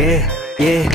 Yeah, yeah.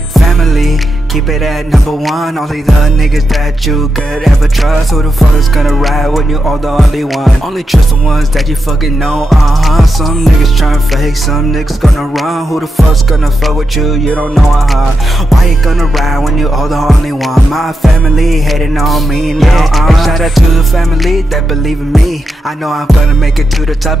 Family, keep it at number one. Only the niggas that you could ever trust. Who the fuck is gonna ride when you all the only one? Only trust the ones that you fucking know. Uh huh. Some niggas tryna fake, some niggas gonna run. Who the fuck's gonna fuck with you? You don't know, uh huh. Why you gonna ride when you are the only? My family hating on me now. Yeah, uh. Shout out to the family that believe in me. I know I'm gonna make it to the top,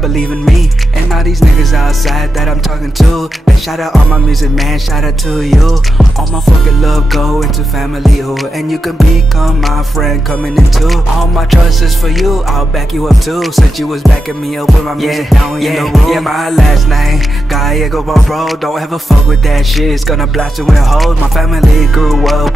believe in me. And all these niggas outside that I'm talking to. They shout out all my music, man. Shout out to you. All my fucking love go into family, oh, and you can become my friend coming into. All my trust is for you. I'll back you up too. Since you was backing me up with my music Yeah, down in yeah, the room. yeah, my last name Gallego, bro, bro. Don't ever fuck with that shit. It's gonna blast you with hoes. My family grew up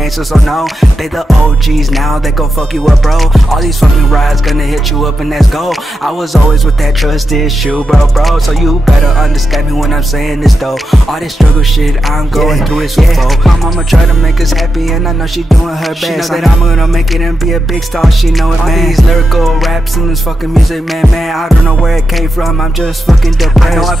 gangsters, so no, they the OGs now. They gon' fuck you up, bro. All these fucking rides gonna hit you up, and let's go. I was always with that trust issue, bro, bro. So you better understand me when I'm saying this though. All this struggle shit I'm going Yeah, through is yeah. for folk. My mama try to make us happy, and I know she doing her best. She know that I'm gonna make it and be a big star. She know it, All man. These lyrical raps and this fucking music, man, man. I don't know where it came from. I'm just fucking depressed. I know I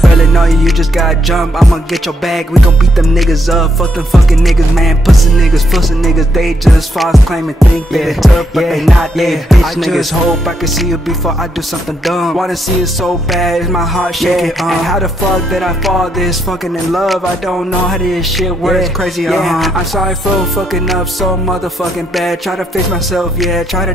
barely know you. You just gotta jump. I'ma get your bag. We gon' beat them niggas up. Fuck them fucking niggas, man. Pussy niggas, pussy niggas. They just false claim and think Yeah, they tough, but yeah, they not. They yeah. bitch I niggas. just hope I can see you before I do something dumb. Wanna see it so bad, it's my heart shaking. Yeah, uh. and how the fuck did I fall this fucking in love? I don't know how this shit works. Yeah, Crazy, yeah. uh-huh. I'm sorry for fucking up so motherfucking bad. Try to fix myself, yeah. Try to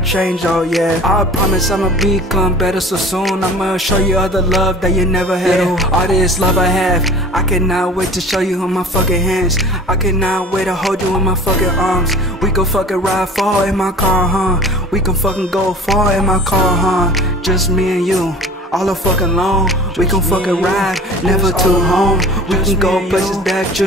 change, oh yeah. I promise I'ma become better so soon. I'ma show you all the love that you never had. Yeah. All this love I have, I cannot wait to show you on my fucking hands. I cannot wait to hold you in my fucking arms. We can fucking ride far in my car, huh? We can fucking go far in my car, huh? Just me and you. All the fucking long, we can fucking ride, never too home. We can go places that you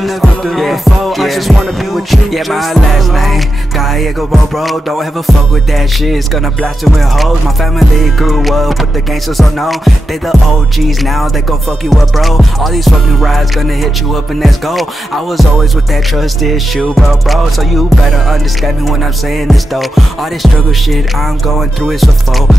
never been Yeah, before. I just wanna be with you. Yeah, my last name, Gallego, bro, bro. Don't ever fuck with that shit. It's gonna blast you with hoes. My family grew up with the gangsters, so no, they the OGs now. They gon' fuck you up, bro. All these fucking rides gonna hit you up and let's go. I was always with that trust issue, bro, bro. So you better understand me when I'm saying this though. All this struggle shit I'm going through is for folk.